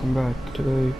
welcome back. Today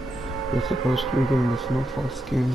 we're supposed to be getting the snowfall skin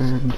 and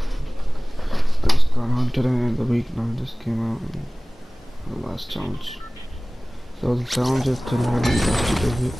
I just got on today and the week 9 just came out the last challenge. So the challenge is to learn best to do it.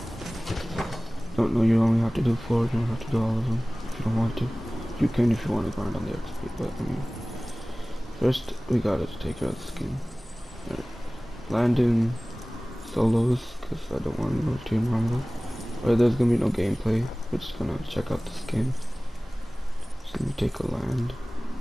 Don't know you only have to do 4, you don't have to do all of them if you don't want to. You can if you want to grind on the XP, but I mean first we gotta take out the skin. Land in solos because I don't want no team rumble. Or there's gonna be no gameplay. We're just gonna check out the skin. Just me take a land.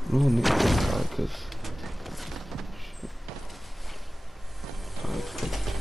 We'll name this guy because. I expect.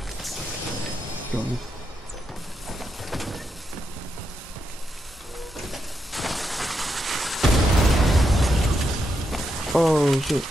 Oh shit.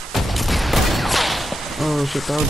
Oh shit, that was.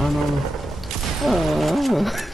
I know.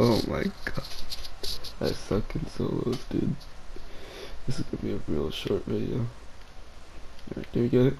Oh my god. I suck in solos, dude. This is gonna be a real short video. Alright, do we get it?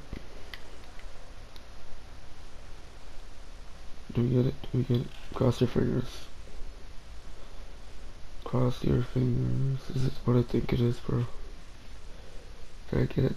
Do we get it? Do we get it? Cross your fingers. Cross your fingers. This is what I think it is, bro. Did I get it?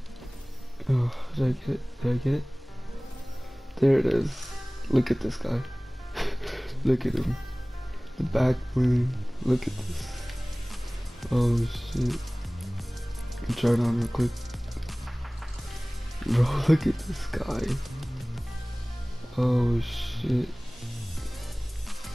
Oh, did I get it? Did I get it? There it is. Look at this guy. Look at him. The back bling. Look at this. Oh shit. I'm trying on real quick. Bro, look at this guy. Oh shit.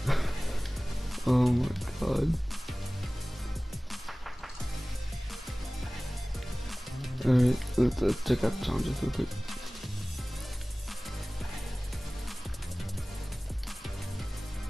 oh my god. Alright, let's, let's check out the challenges real quick.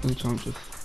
The challenges.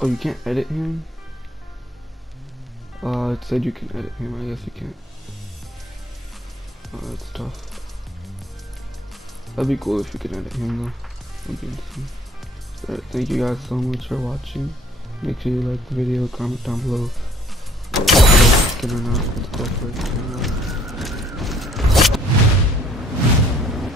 Oh, you can't edit him? Uh, it said you can edit him, I guess you can't. Oh, that's tough. That'd be cool if you could edit him though. That'd be interesting. Thank you guys so much for watching. Make sure you like the video, comment down below.